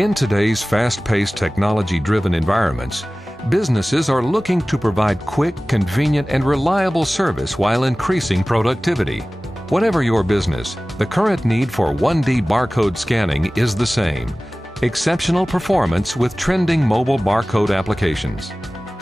In today's fast paced, technology driven environments, businesses are looking to provide quick, convenient, and reliable service while increasing productivity. Whatever your business, the current need for 1D barcode scanning is the same exceptional performance with trending mobile barcode applications.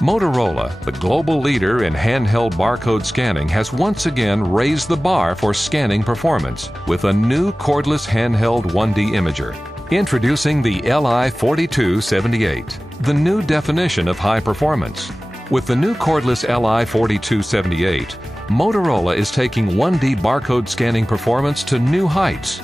Motorola, the global leader in handheld barcode scanning, has once again raised the bar for scanning performance with a new cordless handheld 1D imager. Introducing the LI4278, the new definition of high performance. With the new cordless LI4278, Motorola is taking 1D barcode scanning performance to new heights.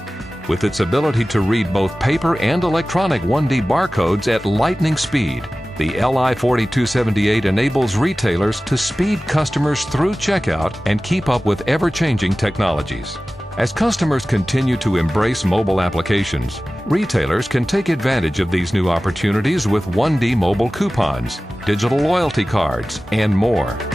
With its ability to read both paper and electronic 1D barcodes at lightning speed, the LI4278 enables retailers to speed customers through checkout and keep up with ever changing technologies. As customers continue to embrace mobile applications, retailers can take advantage of these new opportunities with 1D mobile coupons, digital loyalty cards, and more.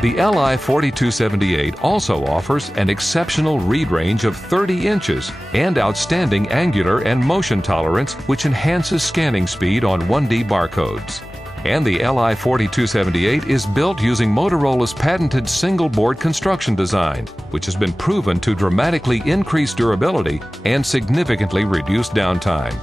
The LI4278 also offers an exceptional read range of 30 inches and outstanding angular and motion tolerance, which enhances scanning speed on 1D barcodes. And the LI4278 is built using Motorola's patented single board construction design, which has been proven to dramatically increase durability and significantly reduce downtime.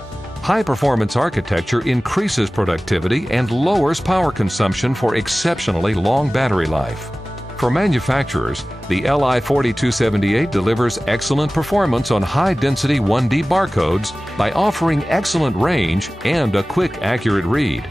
High performance architecture increases productivity and lowers power consumption for exceptionally long battery life. For manufacturers, the LI4278 delivers excellent performance on high density 1D barcodes by offering excellent range and a quick, accurate read.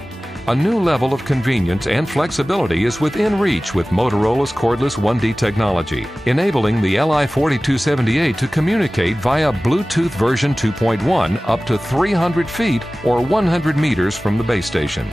A new level of convenience and flexibility is within reach with Motorola's cordless 1D technology, enabling the LI4278 to communicate via Bluetooth version 2.1 up to 300 feet or 100 meters from the base station.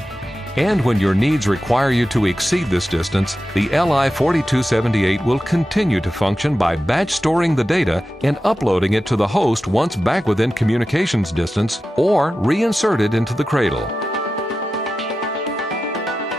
And when your needs require you to exceed this distance, the LI4278 will continue to function by batch storing the data and uploading it to the host once back within communications distance or reinserted into the cradle.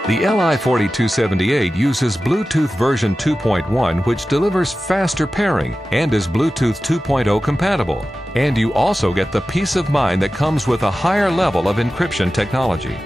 The LI4278 uses Bluetooth version 2.1, which delivers faster pairing and is Bluetooth 2.0 compatible. And you also get the peace of mind that comes with a higher level of encryption technology.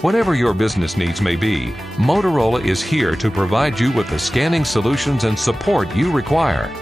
Whatever your business needs may be, Motorola is here to provide you with the scanning solutions and support you require.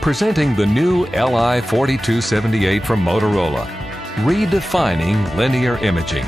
Presenting the new LI4278 from Motorola, redefining linear imaging.